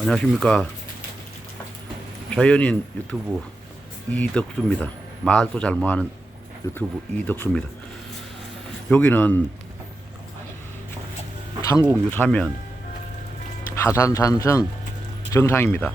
안녕하십니까. 자연인 유튜브 이덕수입니다. 말도 잘 못하는 유튜브 이덕수입니다. 여기는 상국 유사면 하산산성 정상입니다.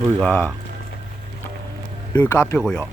여기가 여기 카페고요.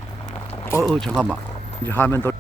어, 어 잠깐만. 이제 화면 돌.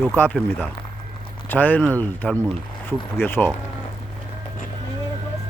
요 카페입니다. 자연을 닮은 숲국에서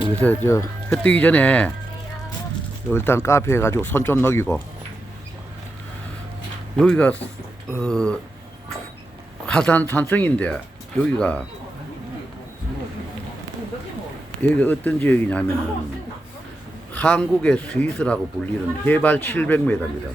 여기서 저해 뜨기 전에 요 일단 카페에 가지고 손 좀 녹이고 여기가 어 하산 산성인데 여기가 여기가 어떤 지역이냐면은 한국의 스위스라고 불리는 해발 700m입니다.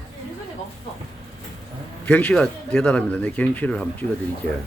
경치가 대단합니다. 내 경치를 한번 찍어드릴게요.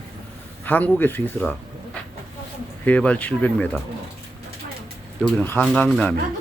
한국의 스위스라 해발 700m. 여기는 한강라면.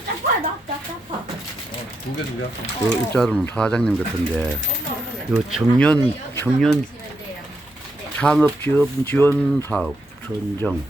두개 두 개. 요 일자로는 사장님 같은데 요 청년 청년 창업 지원 지원 사업 선정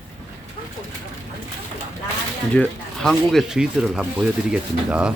이제 한국의 스위스를 한번 보여드리겠습니다.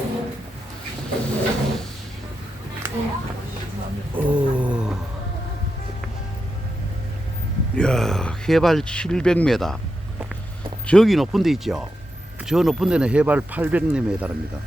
오, 야 해발 700m 저기 높은 데 있죠. 저 높은 데는 해발 800m에 달합니다.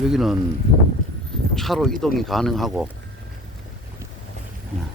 여기는 차로 이동이 가능하고 음.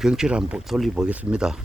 경치를 한번 돌려보겠습니다.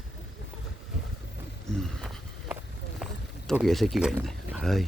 음. 또 개새끼가 있네. 아이.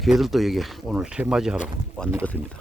개들도 여기 오늘 새맞이 하러 왔는 것 같습니다.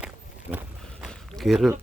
개를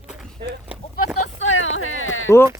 오빠 떴어요 해. 어?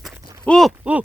어? 어?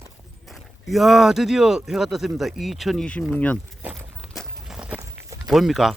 야 드디어 해가 떴습니다 2026년 보입니까?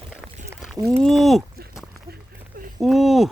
우! 우!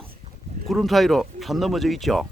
구름 사이로 산 넘어져 있죠?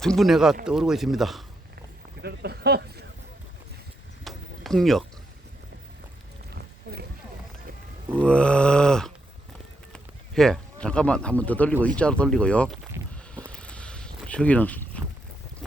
둥근 해가 떠오르고 있습니다 풍력 우와 해 잠깐만 한번 더 돌리고 이자로 돌리고요 저기는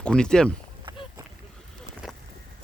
군위댐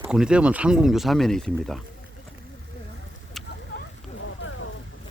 군위댐은 상국 유사면에 있습니다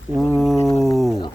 오,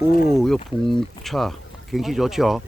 오, 요 풍차 경치 좋죠.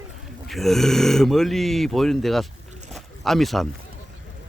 저 멀리 보이는 데가 아미산,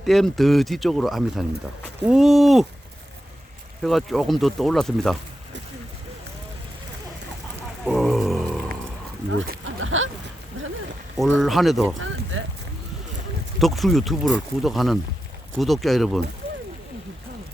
댐 더 뒤쪽으로 아미산입니다. 오, 해가 조금 더 떠올랐습니다. 어, 이거 올 한해도 덕수 유튜브를 구독하는 구독자 여러분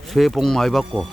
새해 복 많이 받고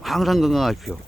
항상 건강하십시오.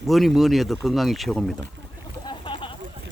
뭐니 뭐니 해도 건강이 최고입니다.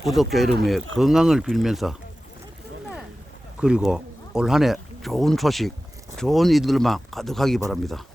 구독자 여러분의 건강을 빌면서 그리고 올 한해 좋은 소식, 좋은 일들만 가득하기 바랍니다.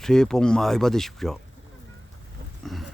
새해 복 많이 받으십시오. 음.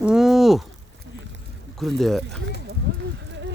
우 그런데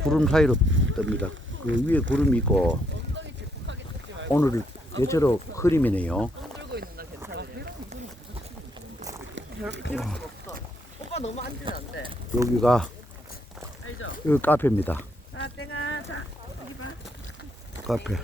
구름 사이로 뜹니다. 그 위에 구름이 있고 오늘 대체로 흐림이네요. 오빠 너무 앉으면 안 돼. 여기가? 여기 카페입니다. 여기 봐. 카페.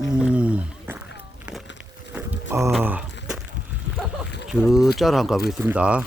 음. 아. 저 짜로 한번 가보겠습니다.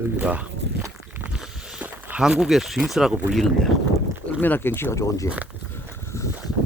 여기가 한국의 스위스라고 불리는데 얼마나 경치가 좋은지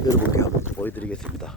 여러분께 한번 보여드리겠습니다.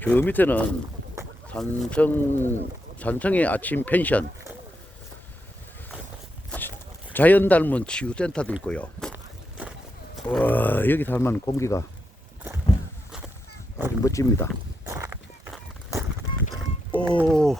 저 밑에는 산성 산성의 아침 펜션 자연 닮은 치유센터도 있고요. 와 여기 살만 공기가 아주 멋집니다. 오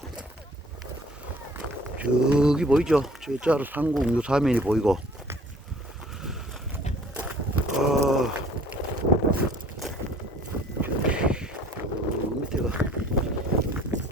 저기 보이죠? 저 자로 상공 유사면이 보이고 아,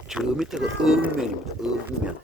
저 밑에가 어흥면입니다. 어흥면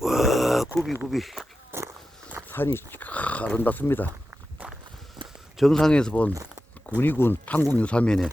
와 굽이 산이 아름답습니다. 정상에서 본 군위군 판국 유사면의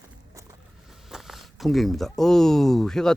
풍경입니다. 어우 해가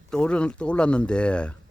떠올랐는데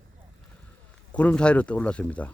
구름 사이로 떠올랐습니다.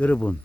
여러분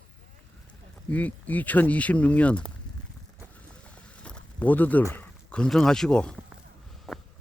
이 2026년 모두들 건강하시고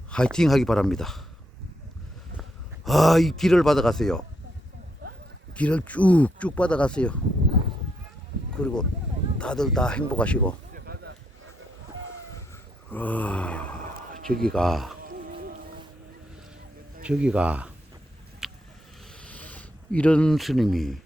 화이팅 하기 바랍니다. 아, 이 길을 받아가세요. 길을 쭉쭉 받아가세요. 그리고 다들 다 행복하시고. 아, 저기가, 저기가, 이런 스님이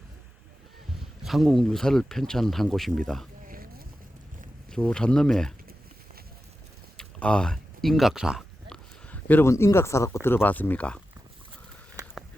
상공 유사를 편찬한 곳입니다. 저 산놈에, 아, 인각사. 여러분, 인각사라고 들어봤습니까?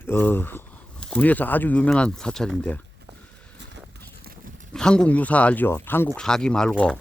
어, 군에서 아주 유명한 사찰인데 한국 유사 알죠? 한국 사기 말고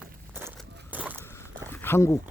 한국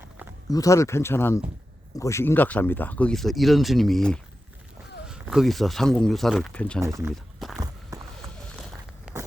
유사를 편찬한 곳이 인각사입니다. 거기서 이런 스님이 거기서 상공 유사를 편찬했습니다.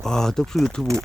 아 덕수 유튜브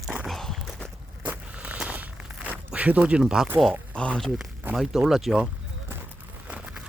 해돋이는 받고 아 저 많이 떠올랐죠.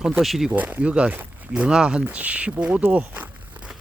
손도 시리고 여기가 영하 한 15도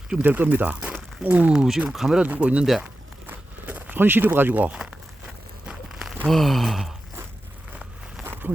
좀될 겁니다. 우 지금 카메라 들고 있는데 손 시리버가지고 와손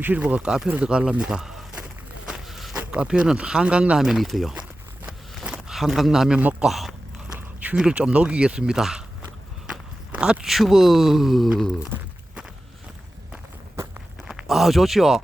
시리버가 카페로 들어가랍니다. 카페에는 한강라면이 있어요. 한강라면 먹고 추위를 좀 녹이겠습니다. 아추브 아 좋지요.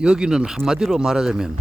여기는 한마디로 말하자면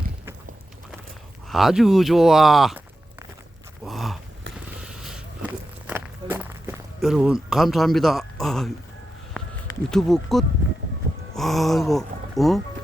아주 좋아. 와. 여러분 감사합니다. 아, 유튜브 끝. 아 이거 어?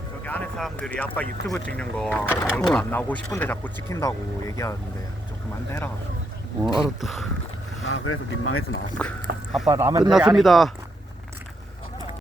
사람들이 아빠 유튜브 찍는 거 얼굴 어. 안 나오고 싶은데 자꾸 찍힌다고 얘기하는데 조금 안 되라. 어 알았다. 아 그래서 민망해서 나왔어. 아빠 라면 끝났습니다.